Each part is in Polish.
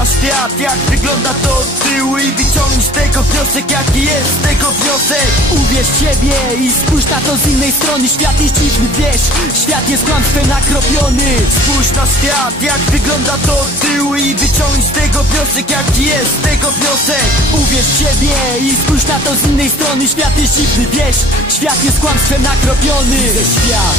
świat Jak wygląda to od tyłu I wyciągnij z tego wniosek Jaki jest z tego wniosek. Uwierz siebie i spójrz na to z innej strony Świat jest dziwny, wiesz, świat jest kłamstwem nakropiony Spójrz na świat Jak wygląda to od tyłu I wyciągnij z tego wniosek Jaki jest z tego wniosek. Uwierz siebie i spójrz na to z innej strony Świat jest dziwny, wiesz, świat jest kłamstwem nakropiony Ze świat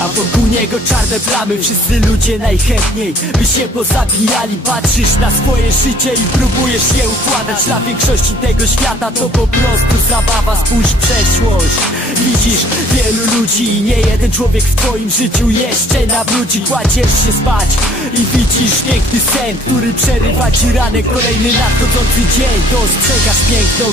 a wokół niego czarne plamy Wszyscy ludzie najchętniej by się pozabijali. Patrzysz na swoje życie i próbujesz je układać. Dla większości tego świata to po prostu zabawa. Spójrz przeszłość. Widzisz wielu ludzi i nie jeden człowiek w twoim życiu jeszcze nabrudzi Kładziesz się spać i widzisz piękny sen Który przerywa ci ranek Kolejny nadchodzący dzień. Dostrzegasz piękno,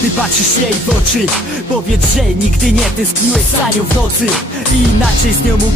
gdy patrzysz jej w oczy. Powiedz, że nigdy nie tęskniłeś za nią w nocy. I inaczej z nią u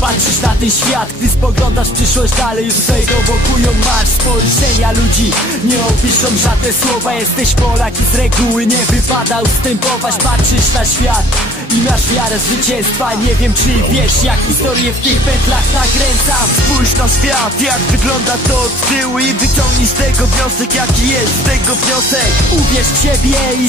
Patrzysz na ten świat, gdy spoglądasz w przyszłość Dalej już swojego wokół ją masz Spojrzenia ludzi. Nie opiszą żadne słowa Jesteś Polak i z reguły nie wypada ustępować. Patrzysz na świat i masz wiarę zwycięstwa. Nie wiem czy wiesz jak historię w tych pętlach nakręcam. Spójrz na świat, jak wygląda to od tyłu I wyciągnij z tego wniosek, jaki jest z tego wniosek. Uwierz w siebie i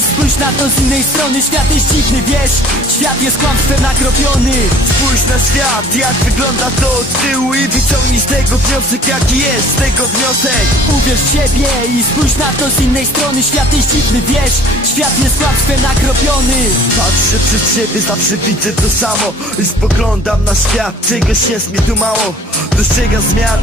spójrz na to z innej strony. Świat jest dziwny, wiesz, świat jest kłamstwem nakropiony Spójrz na świat, jak wygląda to od tyłu I wyciągnij z tego wniosek, jaki jest z tego wniosek. Uwierz w siebie i spójrz na to z innej strony. Świat jest dziwny, wiesz, świat jest kłamstwem nakropiony Patrzę przed siebie, zawsze widzę to samo. I spoglądam na świat, czegoś jest mi tu mało Dostrzegam zmian,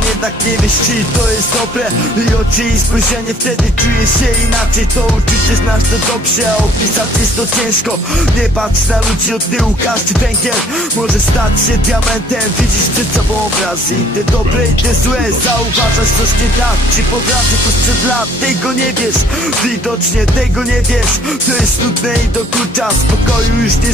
jednak nie wiesz czy to jest dobre. I oczy i spojrzenie, wtedy czuję się inaczej. To uczucie znasz to dobrze, a opisać jest to ciężko. Nie patrz na ludzi od tyłu, każdy węgiel Może stać się diamentem, widzisz przed sobą obraz I te dobre i te złe, zauważasz coś nie tak Czy powraca to sprzed lat, tego nie wiesz Widocznie tego nie wiesz. To jest nudne i dokucza Spokoju już nie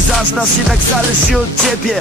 zaznasz, jednak zależy od ciebie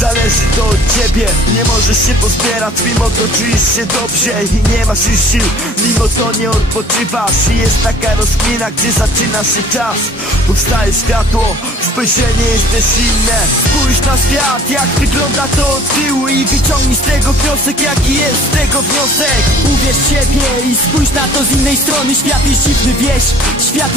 Zależy to od ciebie. Nie możesz się pozbierać Mimo to czujesz się dobrze I nie masz już sił. Mimo to nie odpoczywasz I jest taka rozkmina Gdzie zaczyna się czas. Powstaje światło Spojrzenie jest też inne Spójrz na świat Jak wygląda to od tyłu I wyciągnij z tego wniosek Jaki jest z tego wniosek. Uwierz siebie i spójrz na to z innej strony. Świat jest dziwny, wiesz, świat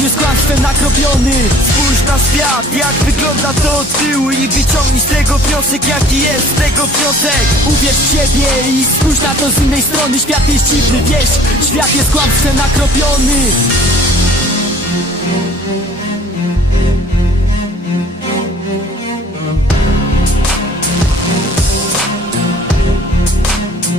jest kłamstwem nakropiony Spójrz na świat Jak wygląda to od tyłu I wyciągnij z tego wniosek Jaki jest z tego wniosek. Uwierz siebie i spójrz na to z innej strony. Świat jest dziwny, wiesz, świat jest kłamstwem nakropiony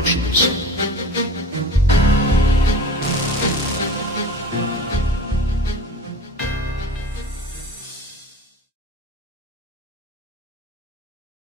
Productions.